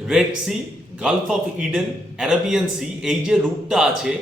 Red Sea Gulf of Aden Arabian Sea এই যে রুটটা আছে,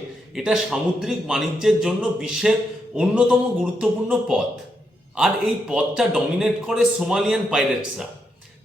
এটা সামুদ্রিক বাণিজ্যের জন্য বিশ্বের অন্যতম গুরুত্বপূর্ণ পথ। আর এই পথটা ডমিনেট করে সোমালিয়ান পাইরেটসরা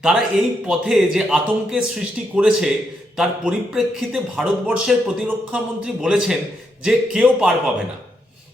তারা এই পথে যে আতঙ্কের সৃষ্টি করেছে, তার পরিপ্রেক্ষিতে ভারতবর্ষের প্রতিরক্ষা মন্ত্রী বলেছেন যে কেউ পার পাবে না।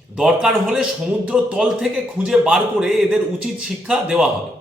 দরকার হলে সমুদ্র তল থেকে খুঁজে বার করে এদের উচিত শিক্ষা দেওয়া হবে।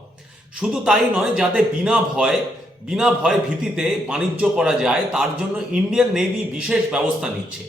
শুধু তাই নয়, যাতে বিনা ভয় বিনা ভয় ভীতিতে বাণিজ্য করা যায়, তার জন্য ইন্ডিয়ান নেভি বিশেষ ব্যবস্থা নিচ্ছে।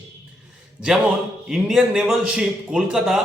যেমন Indian naval ship Kolkata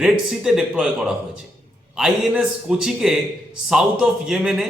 Red সিতে ডিপ্লয় করা হয়েছে। আইএনএস কোচিকে সাউথ অফ ইয়েমেনে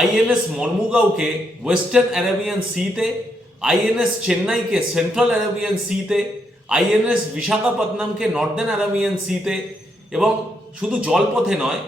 আইএনএস মর্মুগাঁওকে ওয়েস্টার্ন অ্যারাবিয়ান সিতে আইএনএস চেন্নাইকে সেন্ট্রাল অ্যারাবিয়ান সিতে আইএনএস বিশাখাপত্তনমকে নর্দার্ন অ্যারাবিয়ান সিতে এবং শুধু জলপথে নয়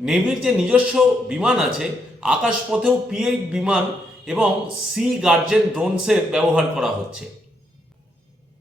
নেভির যে নিজস্ব বিমান আছে আকাশপথেও পি এইট বিমান এবং সি গার্জেন ড্রোনসের ব্যবহার করা হচ্ছে।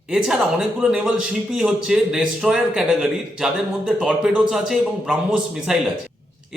এছাড়া অনেকগুলো নেভাল শিপই হচ্ছে ডেস্ট্রয়ার ক্যাটাগরির যাদের মধ্যে টর্পেডোস আছে এবং ব্রাহ্মোস মিসাইল আছে।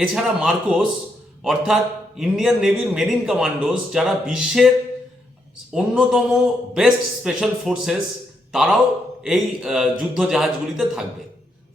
এছাড়া মার্কোস অর্থাৎ ইন্ডিয়ান নেভির মেরিন কমান্ডোস যারা বিশ্বের অন্যতম বেস্ট স্পেশাল ফোর্সেস তারাও এই যুদ্ধ জাহাজগুলিতে থাকবে।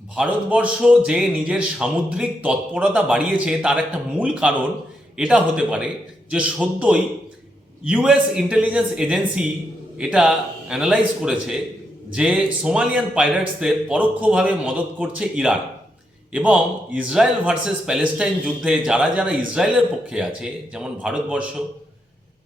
ভারতবর্ষ যে নিজের সামুদ্রিক তৎপরতা বাড়িয়েছে, তার একটা মূল কারণ এটা হতে পারে যে সদ্যই ইউএস ইন্টেলিজেন্স এজেন্সি এটা অ্যানালাইজ করেছে যে সোমালিয়ান পাইরেটসদের পরোক্ষভাবে মদত করছে ইরান এবং ইসরায়েল ভার্সেস প্যালেস্টাইন যুদ্ধে যারা যারা ইসরায়েলের পক্ষে আছে, যেমন ভারতবর্ষ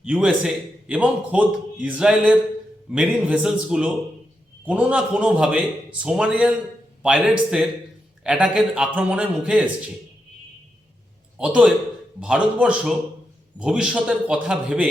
ইউএসএ এবং খোদ ইসরায়েলের মেরিন ভেসেলসগুলো কোনো না কোনোভাবে সোমালিয়ান পাইরেটসদের অ্যাটাকের আক্রমণের মুখে এসছে। অতএব ভারতবর্ষ ভবিষ্যতের কথা ভেবে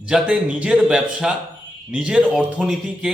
যাতে নিজের ব্যবসা, নিজের অর্থনীতিকে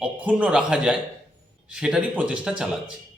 অক্ষুণ্ণ রাখা যায়, সেটারই প্রচেষ্টা চালাচ্ছে।